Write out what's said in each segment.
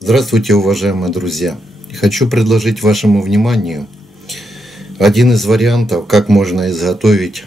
Здравствуйте, уважаемые друзья! Хочу предложить вашему вниманию один из вариантов, как можно изготовить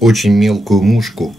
очень мелкую мушку,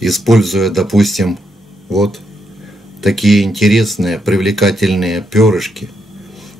используя, допустим, вот такие интересные, привлекательные перышки,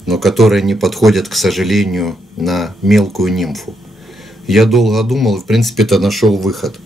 но которые не подходят, к сожалению, на мелкую нимфу. Я долго думал и, в принципе-то, нашел выход.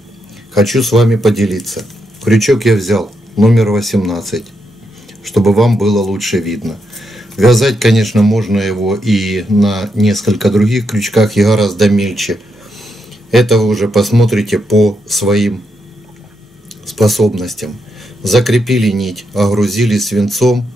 Хочу с вами поделиться. Крючок я взял, номер 18 чтобы вам было лучше видно. Вязать, конечно, можно его и на несколько других крючках, и гораздо мельче. Это вы уже посмотрите по своим способностям. Закрепили нить, огрузили свинцом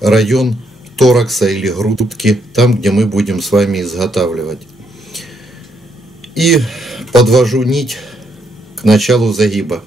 район торакса или грудки, там, где мы будем с вами изготавливать. И подвожу нить к началу загиба.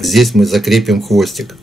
Здесь мы закрепим хвостик.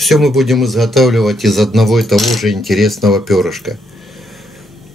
Все мы будем изготавливать из одного и того же интересного перышка.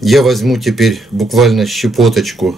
Я возьму теперь буквально щепоточку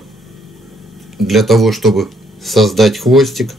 для того, чтобы создать хвостик.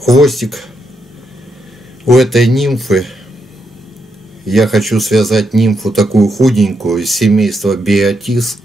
Хвостик у этой нимфы. Я хочу связать нимфу такую худенькую из семейства биотис.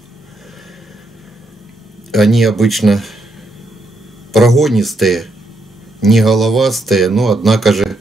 Они обычно прогонистые, не головастые, но однако же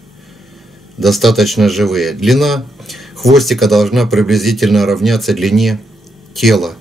достаточно живые. Длина хвостика должна приблизительно равняться длине тела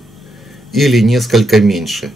или несколько меньше.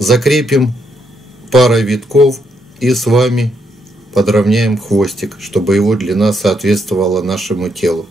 Закрепим парой витков и с вами подровняем хвостик, чтобы его длина соответствовала нашему телу.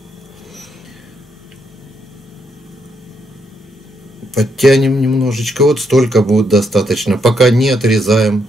Подтянем немножечко, вот столько будет достаточно, пока не отрезаем,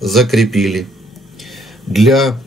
закрепили. Для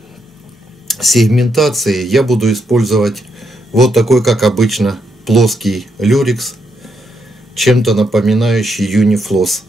сегментации я буду использовать вот такой, как обычно, плоский люрикс, чем-то напоминающий юнифлос.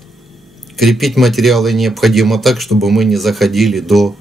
Крепить материалы необходимо так, чтобы мы не заходили до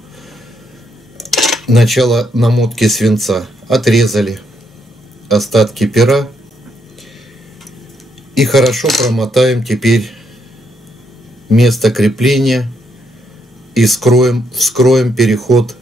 начала намотки свинца. Отрезали остатки пера и хорошо промотаем теперь место крепления и скроем, вскроем переход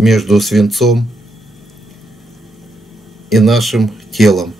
между свинцом и нашим телом.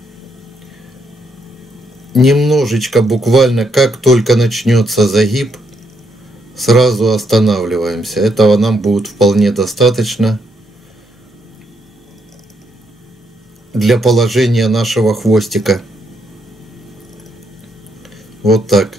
Немножечко, буквально, как только начнется загиб, сразу останавливаемся. Этого нам будет вполне достаточно для положения нашего хвостика. Вот так.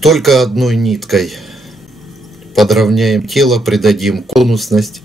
Только одной ниткой – подровняем тело, придадим конусность.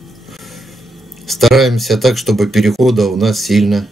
Стараемся так, чтобы перехода у нас сильно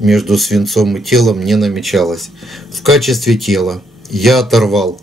между свинцом и телом не намечалось. В качестве тела я оторвал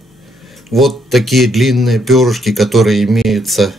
вот такие длинные перышки, которые имеются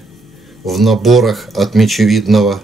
в наборах от мечевидного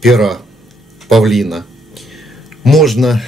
пера павлина. Можно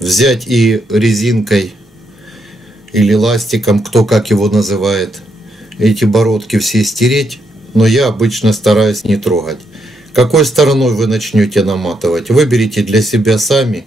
взять и резинкой или ластиком, кто как его называет, эти бородки все стереть, но я обычно стараюсь не трогать. Какой стороной вы начнете наматывать? Выберите для себя сами.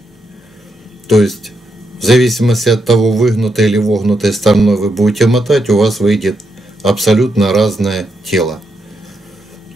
То есть, в зависимости от того, выгнутой или вогнутой стороной вы будете мотать, у вас выйдет абсолютно разное тело.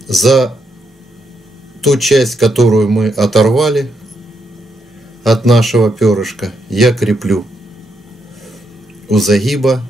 За ту часть, которую мы оторвали от нашего перышка, я креплю у загиба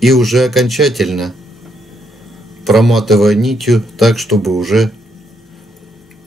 и уже окончательно проматывая нитью так, чтобы уже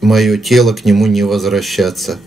мое тело к нему не возвращаться.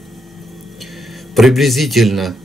Приблизительно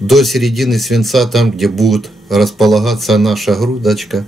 до середины свинца, там, где будет располагаться наша грудочка,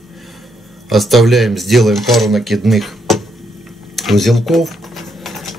оставляем, сделаем пару накидных узелков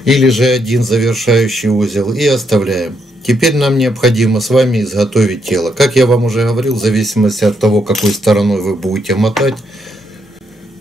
или же один завершающий узел и оставляем. Теперь нам необходимо с вами изготовить тело. Как я вам уже говорил, в зависимости от того, какой стороной вы будете мотать,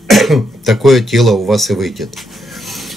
такое тело у вас и выйдет.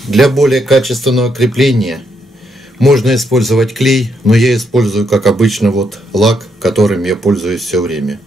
Для более качественного крепления можно использовать клей, но я использую, как обычно, вот лак, которым я пользуюсь все время.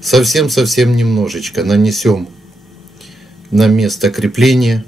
Совсем-совсем немножечко нанесем на место крепления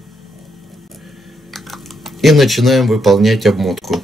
и начинаем выполнять обмотку.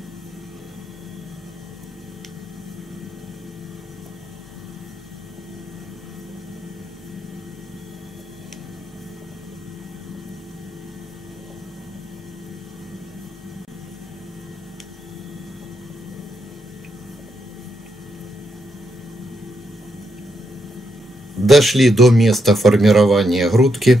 Дошли до места формирования грудки,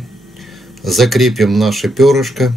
закрепим наше перышко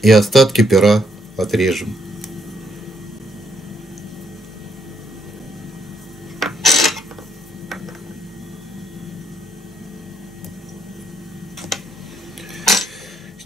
и остатки пера отрежем.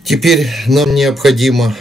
Теперь нам необходимо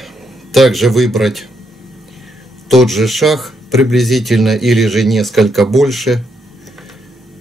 также выбрать тот же шаг приблизительно или же несколько больше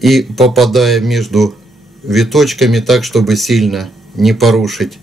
и попадая между виточками так, чтобы сильно не порушить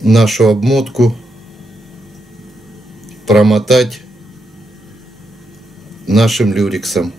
нашу обмотку, промотать нашим люрексом.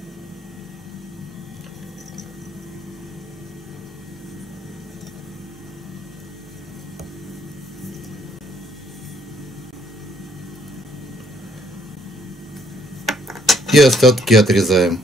и остатки отрезаем.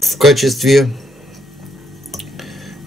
В качестве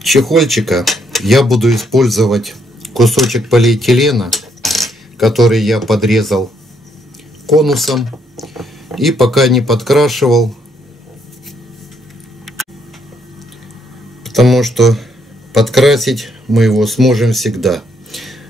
чехольчика я буду использовать кусочек полиэтилена, который я подрезал конусом и пока не подкрашивал, потому что Подкрасить мы его сможем всегда.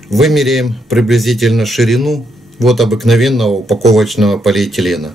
Вымеряем приблизительно ширину вот обыкновенного упаковочного полиэтилена.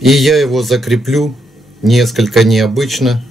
И я его закреплю несколько необычно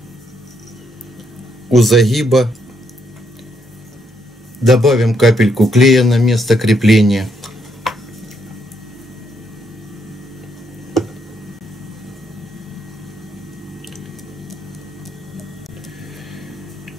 у загиба. Добавим капельку клея на место крепления –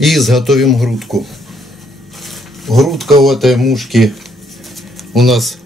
И изготовим грудку. Грудка у этой мушки у нас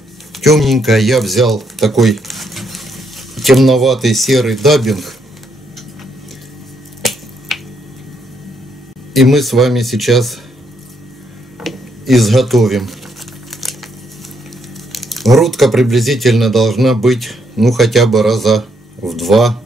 темненькая. Я взял такой темноватый серый даббинг. И мы с вами сейчас изготовим. Грудка приблизительно должна быть, ну, хотя бы раза в два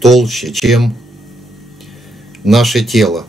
толще, чем наше тело.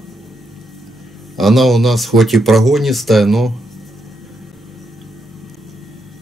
Она у нас хоть и прогонистая, но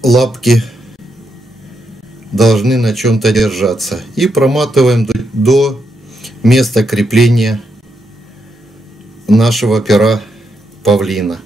лапки должны на чем-то держаться. И проматываем до места крепления нашего пера павлина.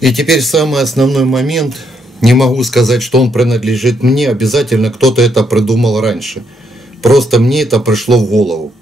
И теперь самый основной момент – не могу сказать, что он принадлежит мне, обязательно кто-то это придумал раньше. Просто мне это пришло в голову.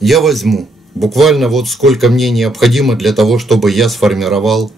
Я возьму буквально вот сколько мне необходимо для того, чтобы я сформировал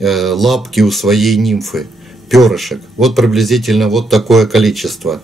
э, лапки у своей нимфы, перышек. Вот приблизительно вот такое количество.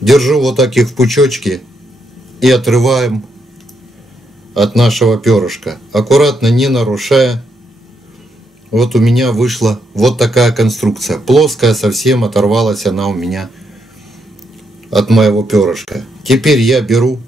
Держу вот таких в пучочке и отрываем от нашего перышка, аккуратно не нарушая вот у меня вышла вот такая конструкция. Плоская совсем, оторвалась она у меня от моего перышка. Теперь я беру,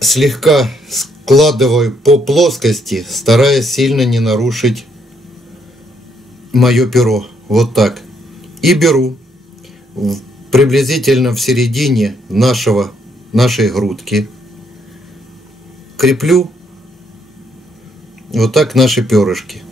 слегка складываю по плоскости, стараясь сильно не нарушить мое перо. Вот так. И беру приблизительно в середине нашего, нашей грудки. Креплю вот так наши перышки.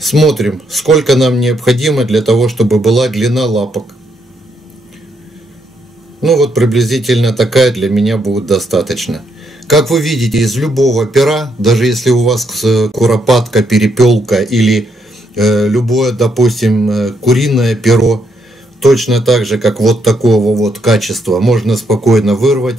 Смотрим, сколько нам необходимо для того, чтобы была длина лапок. Ну вот приблизительно такая для меня будет достаточно. Как вы видите, из любого пера, даже если у вас куропатка, перепелка или э, любое, допустим, э, куриное перо, точно так же, как вот такого вот качества, можно спокойно вырвать.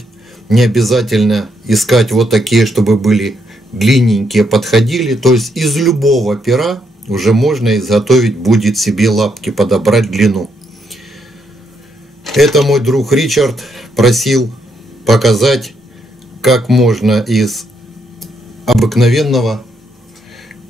Не обязательно искать вот такие, чтобы были длинненькие подходили, то есть из любого пера уже можно изготовить будет себе лапки, подобрать длину. Это мой друг Ричард просил показать, как можно из обыкновенного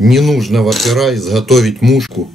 ненужного пера изготовить мушку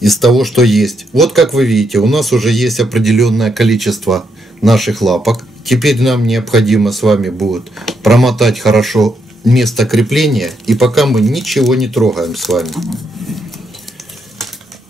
из того, что есть. Вот как вы видите, у нас уже есть определенное количество наших лапок. Теперь нам необходимо с вами будет промотать хорошо место крепления. И пока мы ничего не трогаем с вами.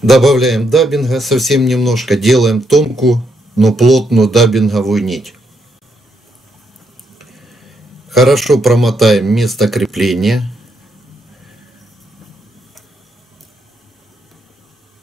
Добавляем даббинга совсем немножко. Делаем тонкую, но плотную даббинговую нить. Хорошо промотаем место крепления.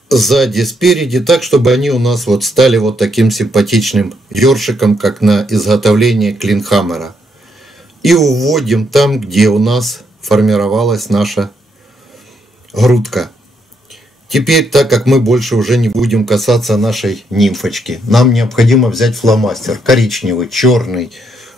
Сзади, спереди, так, чтобы они у нас вот стали вот таким симпатичным ёршиком, как на изготовление клинхаммера. И уводим там, где у нас формировалась наша грудка. Теперь, так как мы больше уже не будем касаться нашей нимфочки, нам необходимо взять фломастер коричневый, черный,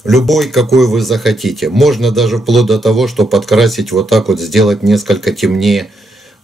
любой, какой вы захотите. Можно даже вплоть до того, что подкрасить вот так вот, сделать несколько темнее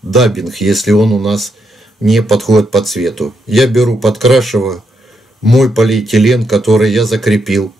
даббинг, если он у нас не подходит по цвету. Я беру, подкрашиваю мой полиэтилен, который я закрепил.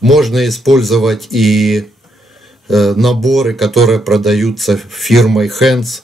Можно использовать и э, наборы, которые продаются фирмой Hands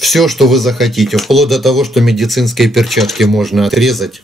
все, что вы захотите, вплоть до того, что медицинские перчатки можно отрезать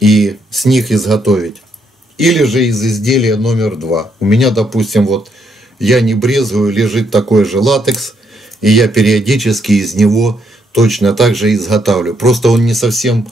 и с них изготовить. Или же из изделия номер два. У меня, допустим, вот я не брезгую, лежит такой же латекс, и я периодически из него точно так же изготавливаю. Просто он не совсем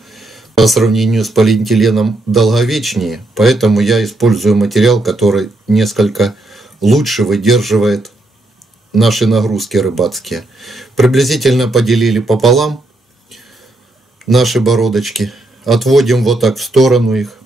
по сравнению с полиэтиленом долговечнее, поэтому я использую материал, который несколько лучше выдерживает наши нагрузки рыбацкие. Приблизительно поделили пополам наши бородочки. Отводим вот так в сторону их.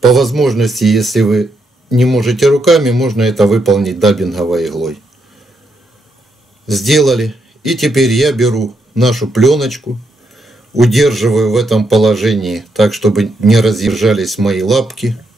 По возможности, если вы не можете руками, можно это выполнить даббинговой иглой. Сделали. И теперь я беру нашу пленочку, удерживаю в этом положении так, чтобы не разъезжались мои лапки –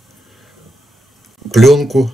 пленку,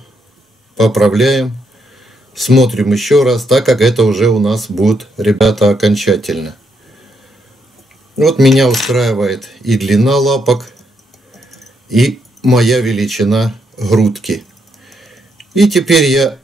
поправляем, смотрим еще раз, так как это уже у нас будет, ребята, окончательно. Вот меня устраивает и длина лапок, и моя величина грудки. И теперь я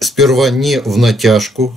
сперва не в натяжку,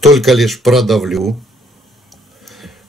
только лишь продавлю.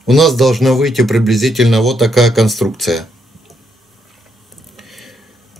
У нас должна выйти приблизительно вот такая конструкция –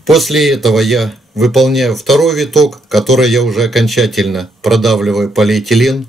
После этого я выполняю второй виток, который я уже окончательно продавливаю полиэтилен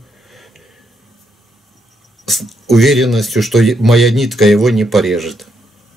с уверенностью, что моя нитка его не порежет.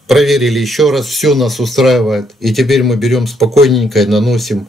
Проверили еще раз, все нас устраивает. И теперь мы берем спокойненько и наносим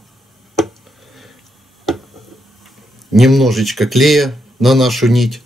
немножечко клея на нашу нить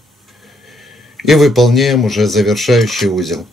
и выполняем уже завершающий узел.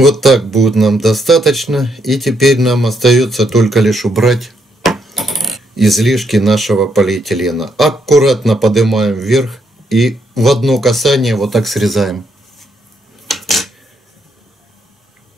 Вот так будет нам достаточно. И теперь нам остается только лишь убрать излишки нашего полиэтилена. Аккуратно поднимаем вверх и в одно касание вот так срезаем.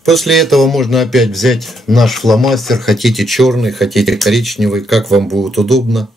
После этого можно опять взять наш фломастер, хотите черный, хотите коричневый, как вам будет удобно.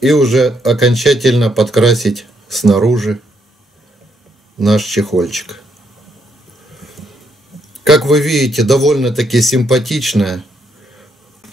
И уже окончательно подкрасить снаружи наш чехольчик. Как вы видите, довольно-таки симпатичная,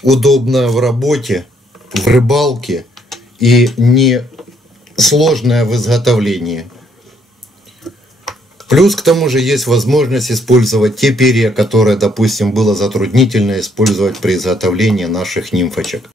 удобная в работе, в рыбалке и не сложная в изготовлении. Плюс к тому же есть возможность использовать те перья, которые, допустим, было затруднительно использовать при изготовлении наших нимфочек.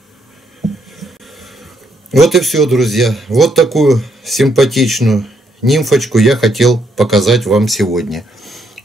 Вот и все, друзья. Вот такую симпатичную нимфочку я хотел показать вам сегодня.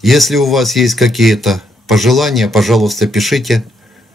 Если у вас есть какие-то пожелания, пожалуйста, пишите,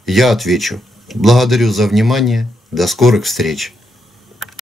я отвечу. Благодарю за внимание. До скорых встреч.